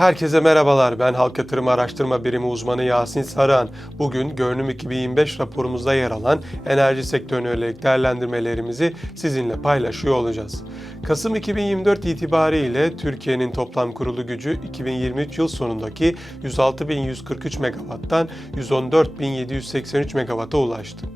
Herkese merhabalar. Ben Halk Yatırım Araştırma Birimi uzmanı Yasin Saran. Bugün Görünüm 2025 raporumuzda yer alan enerji sektörüne yönelik değerlendirmelerimizi sizinle paylaşıyor olacağız. Kasım 2024 itibariyle Türkiye'nin toplam kurulu gücü 2023 yıl sonundaki 106.143 megawatttan 114.783 megawata ulaştı.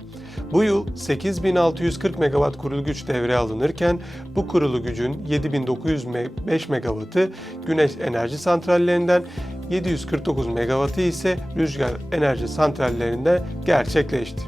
Bu yıl 8640 megawatt kurulu güç devreye alınırken bu kurulu gücün 7905 megawattı güneş enerji santrallerinden, 749 megawattı ise rüzgar enerji santrallerinden gerçekleşti.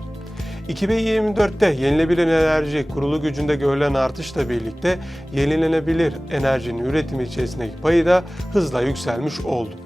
2024'te yenilenebilir enerji kurulu gücünde görülen artışla birlikte yenilenebilir enerjinin üretimi içerisindeki payı da hızla yükselmiş oldu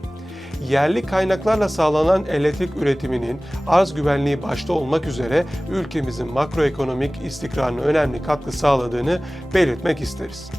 yerli kaynaklarla sağlanan elektrik üretiminin arz güvenliği başta olmak üzere ülkemizin makroekonomik istikrarına önemli katkı sağladığını belirtmek isteriz.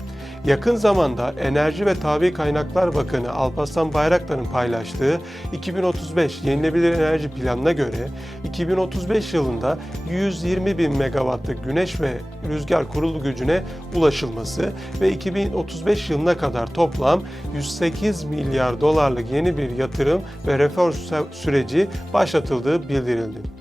Yakın zamanda Enerji ve Tabi Kaynaklar Bakanı Alparslan Bayraktar'ın paylaştığı 2035 Yenilebilir Enerji Planı'na göre 2035 yılında 120 bin megawattlık güneş ve rüzgar kurulu gücüne ulaşılması ve 2035 yılına kadar toplam 108 milyar dolarlık yeni bir yatırım ve reform süreci başlatıldığı bildirildi.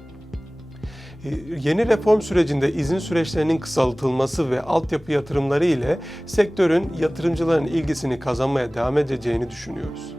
Yeni reform sürecinde izin süreçlerinin kısaltılması ve altyapı yatırımları ile sektörün yatırımcıların ilgisini kazanmaya devam edeceğini düşünüyoruz.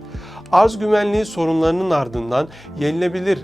Arz güvenliği sorunlarının ardından yenilebilir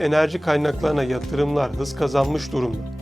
enerji kaynaklarına yatırımlar hız kazanmış durumda.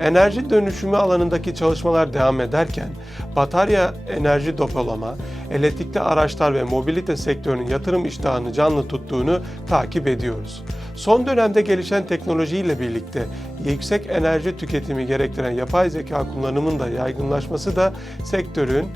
Enerji dönüşümü alanındaki çalışmalar devam ederken batarya enerji depolama, elektrikli araçlar ve mobilite sektörünün yatırım iştahını canlı tuttuğunu takip ediyoruz. Son dönemde gelişen teknolojiyle birlikte yüksek enerji tüketimi gerektiren yapay zeka kullanımının da yaygınlaşması da sektörün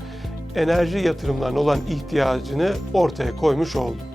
enerji yatırımlarına olan ihtiyacını ortaya koymuş oldu.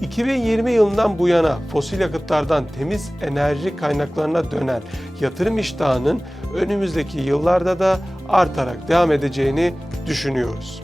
2020 yılından bu yana fosil yakıtlardan temiz enerji kaynaklarına dönen yatırım iştahının önümüzdeki yıllarda da artarak devam edeceğini düşünüyoruz.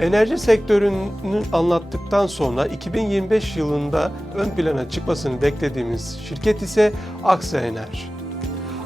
Enerji sektörünü anlattıktan sonra 2025 yılında ön plana çıkmasını beklediğimiz şirket ise Aksa Enerji.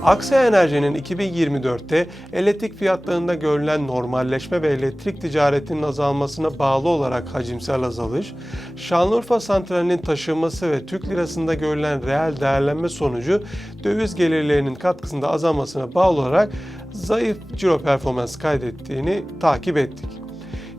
Aksa Enerji'nin 2024'te elektrik fiyatlarında görülen normalleşme ve elektrik ticaretinin azalmasına bağlı olarak hacimsel azalış, Şanlıurfa Santrali'nin taşınması ve Türk lirasında görülen reel değerlenme sonucu döviz gelirlerinin katkısında azalmasına bağlı olarak zayıf ciro performans kaydettiğini takip ettik.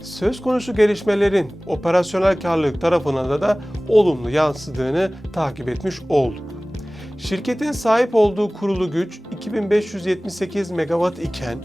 Söz konusu gelişmelerin operasyonel karlılık tarafına da, da olumlu yansıdığını takip etmiş olduk. Şirketin sahip olduğu kurulu güç 2578 megawatt iken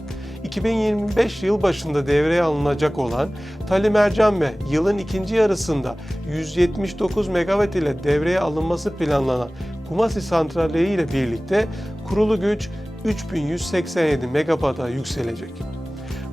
2025 yıl başında devreye alınacak olan Talimercan ve yılın ikinci yarısında 179 megawatt ile devreye alınması planlanan Kumasi santralleri ile birlikte kurulu güç 3187 megawatt'a yükselecek.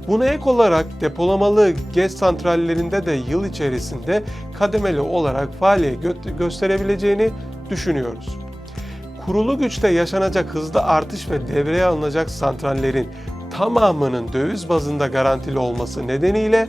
Buna ek olarak depolamalı GES santrallerinde de yıl içerisinde kademeli olarak faaliyet gö- gösterebileceğini düşünüyoruz. Kurulu güçte yaşanacak hızlı artış ve devreye alınacak santrallerin tamamının döviz bazında garantili olması nedeniyle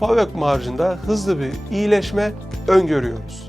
FAVÖK marjında hızlı bir iyileşme öngörüyoruz.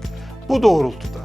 Bu doğrultuda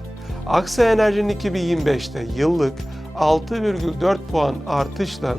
Aksa Enerji'nin 2025'te yıllık 6,4 puan artışla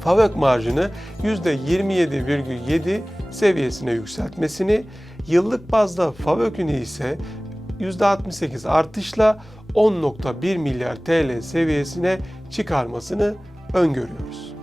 FAVÖK marjını %27,7 seviyesine yükseltmesini, yıllık bazda FAVÖK'ünü ise %68 artışla 10.1 milyar TL seviyesine çıkarmasını öngörüyoruz.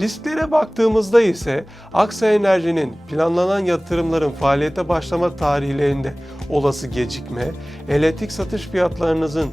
Risklere baktığımızda ise Aksa Enerji'nin planlanan yatırımların faaliyete başlama tarihlerinde olası gecikme, elektrik satış fiyatlarınızın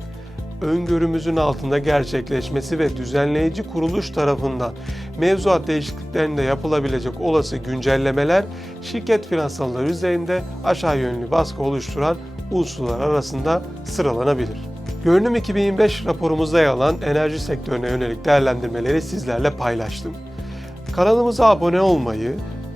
öngörümüzün altında gerçekleşmesi ve düzenleyici kuruluş tarafından mevzuat değişikliklerinde yapılabilecek olası güncellemeler şirket finansalları üzerinde aşağı yönlü baskı oluşturan unsurlar arasında sıralanabilir. Görünüm 2025 raporumuzda yer alan enerji sektörüne yönelik değerlendirmeleri sizlerle paylaştım. Kanalımıza abone olmayı,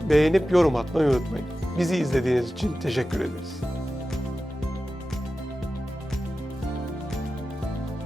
beğenip yorum atmayı unutmayın. Bizi izlediğiniz için teşekkür ederiz.